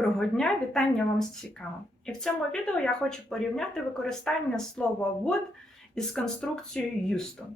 Доброго дня, вітання вам з Чикаго. І в цьому відео я хочу порівняти використання слова would із конструкцією used to.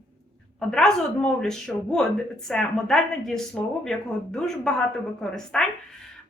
Одразу одмовлю, що would – це модальне дієслово, в якого дуже багато використань,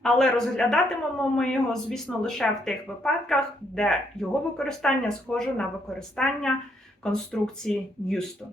але розглядатимемо ми його, звісно, лише в тих випадках, де його використання схоже на використання конструкції used to.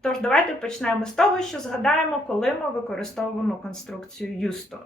Тож, давайте почнемо з того, що згадаємо, коли ми використовуємо конструкцію used to.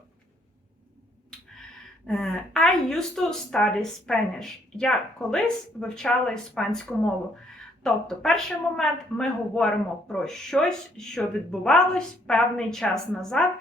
Е, I used to study Spanish. Я колись вивчала іспанську мову. Тобто, перший момент ми говоримо про щось, що відбувалось певний час назад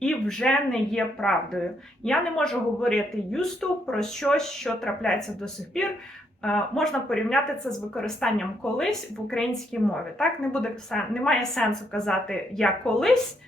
і вже не є правдою. Я не можу говорити used to про щось, що трапляється до сих пір. Е, Можна порівняти це з використанням колись в українській мові. Так не буде немає сенсу казати я колись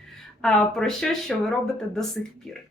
про щось, що ви робите до сих пір.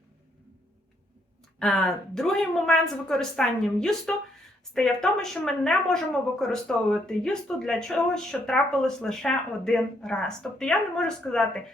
Е, Другий момент з використанням to стає в тому, що ми не можемо використовувати to для чогось, що трапилось лише один раз. Тобто я не можу сказати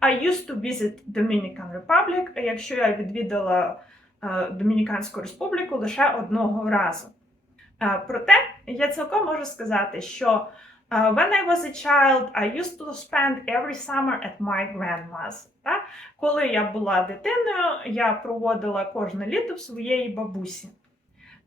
I used to visit Dominican Republic, якщо я відвідала е, Домініканську республіку лише одного разу. Е, Проте я цілком можу сказати, що е, when I was a child, I used to spend every summer at my grandma's. Так? Коли я була дитиною, я проводила кожне літо в своєї бабусі.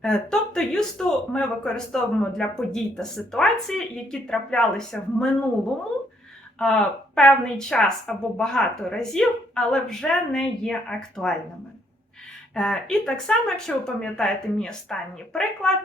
Е, Тобто used to ми використовуємо для подій та ситуацій, які траплялися в минулому е, певний час або багато разів, але вже не є актуальними. Е, І так само, якщо ви пам'ятаєте мій останній приклад,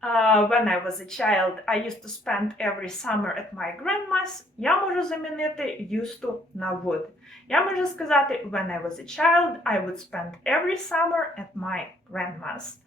Uh, when I was a child, I used to spend every summer at my grandma's. Я можу замінити used to на would. Я можу сказати when I was a child, I would spend every summer at my grandma's.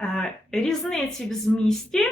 Е, Різниці в змісті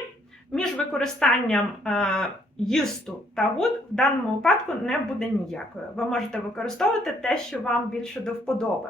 між використанням е, used to та would в даному випадку не буде ніякої. Ви можете використовувати те, що вам більше до вподоби.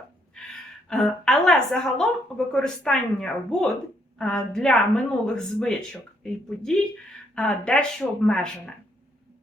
Е, Але загалом використання would для минулих звичок і подій дещо обмежене.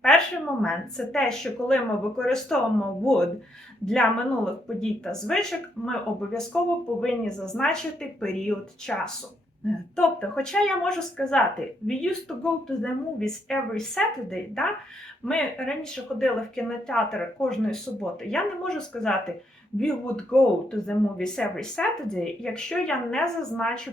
Перший момент це те, що коли ми використовуємо would для минулих подій та звичок, ми обов'язково повинні зазначити період часу. Е, Тобто, хоча я можу сказати, we used to go to the movies every Saturday, да? ми раніше ходили в кінотеатр кожної суботи, я не можу сказати we would go to the movies every Saturday, якщо я не зазначу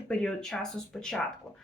період часу спочатку.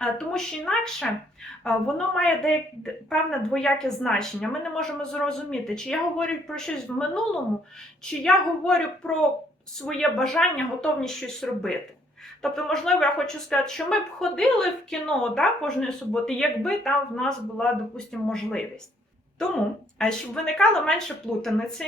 Е, Тому що інакше е, воно має деяк- певне двояке значення. Ми не можемо зрозуміти, чи я говорю про щось в минулому, чи я говорю про своє бажання, готовність щось робити. Тобто, можливо, я хочу сказати, що ми б ходили в кіно да, кожної суботи, якби там в нас була, допустимо, можливість. Тому, е, щоб виникало менше плутаниці,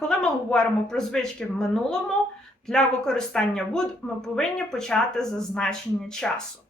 Коли ми говоримо про звички в минулому, для використання would ми повинні почати зазначення часу.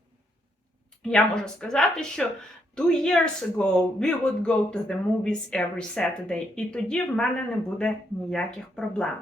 Я можу сказати, що two years ago we would go to the movies every Saturday, і тоді в мене не буде ніяких проблем.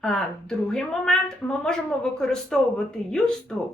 А, Другий момент ми можемо використовувати used to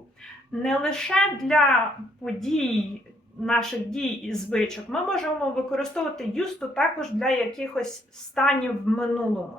не лише для подій, наших дій і звичок, ми можемо використовувати to також для якихось станів в минулому.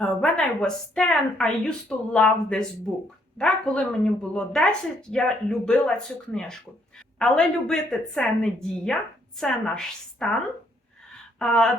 Е, When I was 10, I used to love this book. Да, коли мені було 10, я любила цю книжку. Але любити це не дія, це наш стан.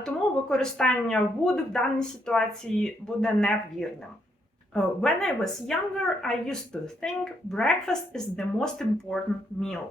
Тому використання would в даній ситуації буде невірним. Е, When I was younger, I used to think breakfast is the most important meal.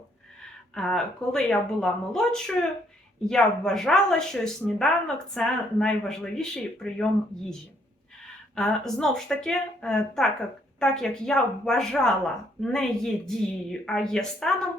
Коли я була молодшою, я вважала, що сніданок це найважливіший прийом їжі. Знову ж таки, е, так як, так як я вважала не є дією, а є станом,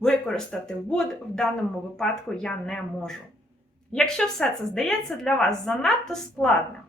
використати would в даному випадку я не можу. Якщо все це здається для вас занадто складним,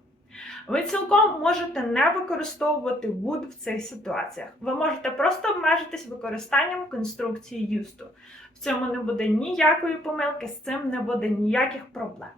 ви цілком можете не використовувати would в цих ситуаціях. Ви можете просто обмежитись використанням конструкції used to. В цьому не буде ніякої помилки, з цим не буде ніяких проблем.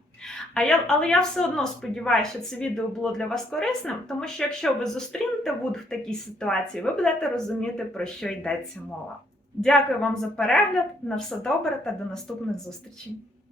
А я, але я все одно сподіваюся, що це відео було для вас корисним, тому що якщо ви зустрінете would в такій ситуації, ви будете розуміти, про що йдеться мова. Дякую вам за перегляд, на все добре та до наступних зустрічей!